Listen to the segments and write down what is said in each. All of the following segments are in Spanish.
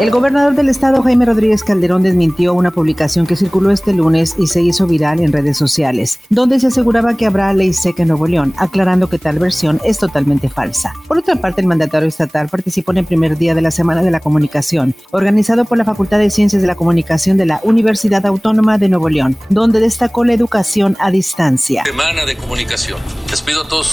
El gobernador del estado, Jaime Rodríguez Calderón, desmintió una publicación que circuló este lunes y se hizo viral en redes sociales, donde se aseguraba que habrá ley seca en Nuevo León, aclarando que tal versión es totalmente falsa. Por otra parte, el mandatario estatal participó en el primer día de la Semana de la Comunicación, organizado por la Facultad de Ciencias de la Comunicación de la Universidad Autónoma de Nuevo León, donde destacó la educación a distancia. Semana de Comunicación. Les pido a todos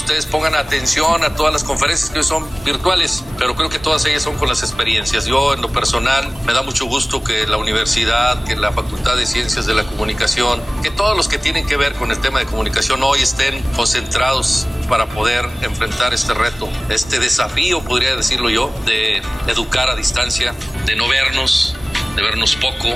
ustedes pongan atención a todas las conferencias que hoy son virtuales, pero creo que todas ellas son con las experiencias. Yo en lo personal me da mucho gusto que la universidad, que la Facultad de Ciencias de la Comunicación, que todos los que tienen que ver con el tema de comunicación hoy estén concentrados para poder enfrentar este reto, este desafío, podría decirlo yo, de educar a distancia, de no vernos, de vernos poco,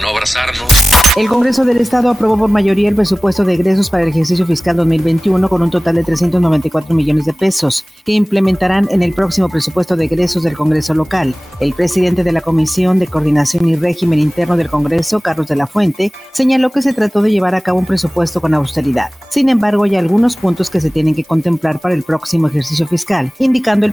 no abrazarnos. El Congreso del Estado aprobó por mayoría el presupuesto de egresos para el ejercicio fiscal 2021 con un total de 394 millones de pesos que implementarán en el próximo presupuesto de egresos del Congreso local. El presidente de la Comisión de Coordinación y Régimen Interno del Congreso, Carlos de la Fuente, señaló que se trató de llevar a cabo un presupuesto con austeridad. Sin embargo, hay algunos puntos que se tienen que contemplar para el próximo ejercicio fiscal, indicando el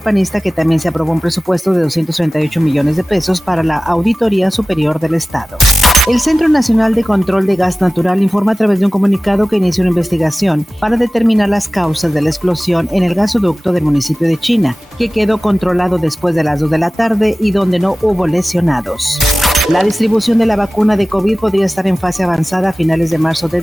panista que también se aprobó un presupuesto de 238 millones de pesos para la Auditoría Superior del Estado. El Centro Nacional de Control de Gas Natural informa a través de un comunicado que inició una investigación para determinar las causas de la explosión en el gasoducto del municipio de China, que quedó controlado después de las 2 de la tarde y donde no hubo lesionados. La distribución de la vacuna de COVID podría estar en fase avanzada a finales de marzo de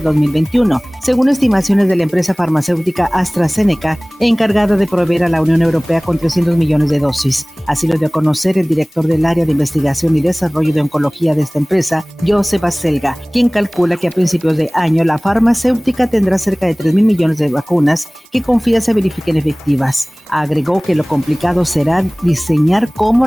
2021, según estimaciones de la empresa farmacéutica AstraZeneca, encargada de proveer a la Unión Europea con 300 millones de dosis. Así lo dio a conocer el director del área de investigación y desarrollo de oncología de esta empresa, Joseph Aselga, quien calcula que a principios de año la farmacéutica tendrá cerca de 3 mil millones de vacunas que confía se verifiquen efectivas. Agregó que lo complicado será diseñar cómo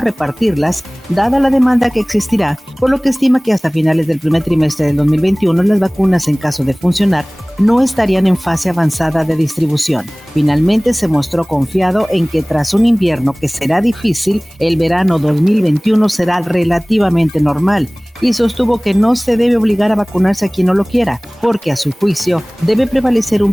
repartirlas, dada la demanda que existirá por lo que estima que hasta finales del primer trimestre del 2021 las vacunas en caso de funcionar no estarían en fase avanzada de distribución. Finalmente se mostró confiado en que tras un invierno que será difícil, el verano 2021 será relativamente normal y sostuvo que no se debe obligar a vacunarse a quien no lo quiera, porque a su juicio debe prevalecer un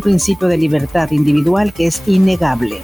principio de libertad individual que es innegable.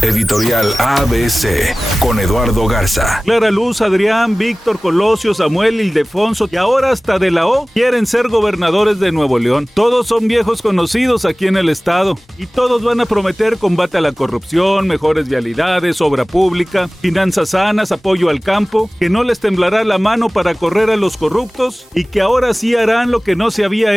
Editorial ABC con Eduardo Garza. Clara Luz, Adrián, Víctor, Colosio, Samuel, Ildefonso y ahora hasta de la O quieren ser gobernadores de Nuevo León. Todos son viejos conocidos aquí en el estado y todos van a prometer combate a la corrupción, mejores vialidades, obra pública, finanzas sanas, apoyo al campo, que no les temblará la mano para correr a los corruptos y que ahora sí harán lo que no se había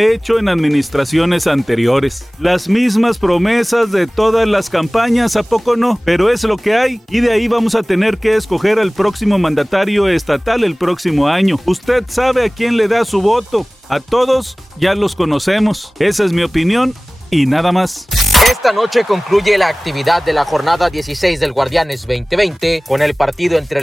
hecho en administraciones anteriores. Las mismas promesas de todas las campañas, ¿a poco no? pero es lo que hay y de ahí vamos a tener que escoger al próximo mandatario estatal el próximo año. Usted sabe a quién le da su voto. A todos ya los conocemos. Esa es mi opinión y nada más. Esta noche concluye la actividad de la jornada 16 del Guardianes 2020 con el partido entre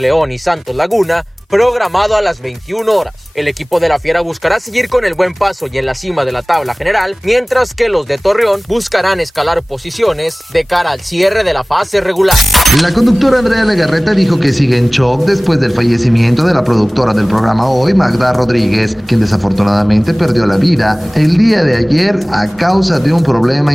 León y Santos Laguna programado a las 21 horas. El equipo de la Fiera buscará seguir con el buen paso y en la cima de la tabla general, mientras que los de Torreón buscarán escalar posiciones de cara al cierre de la fase regular. La conductora Andrea Legarreta dijo que sigue en shock después del fallecimiento de la productora del programa Hoy, Magda Rodríguez, quien desafortunadamente perdió la vida el día de ayer a causa de un problema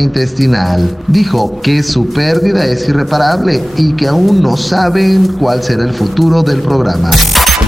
intestinal. Dijo que su pérdida es irreparable y que aún no saben cuál será el futuro del programa.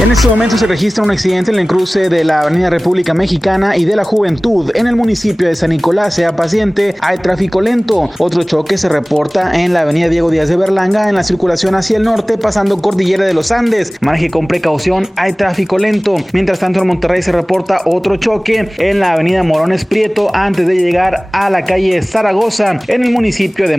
En este momento se registra un accidente en el cruce de la Avenida República Mexicana y de la Juventud en el municipio de San Nicolás. Sea paciente, hay tráfico lento. Otro choque se reporta en la Avenida Diego Díaz de Berlanga en la circulación hacia el norte pasando Cordillera de los Andes. Maneje con precaución, hay tráfico lento. Mientras tanto en Monterrey se reporta otro choque en la Avenida Morones Prieto antes de llegar a la calle Zaragoza en el municipio de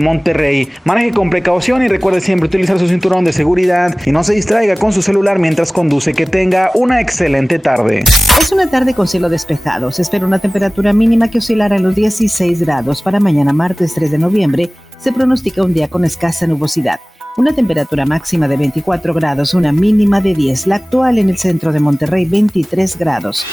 Monterrey. Maneje con precaución y recuerde siempre utilizar su cinturón de seguridad y no se distraiga con su celular mientras conduce que tenga una excelente tarde. Es una tarde con cielo despejado. Se espera una temperatura mínima que oscilará en los 16 grados. Para mañana martes 3 de noviembre se pronostica un día con escasa nubosidad. Una temperatura máxima de 24 grados, una mínima de 10. La actual en el centro de Monterrey 23 grados.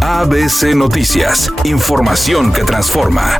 ABC Noticias. Información que transforma.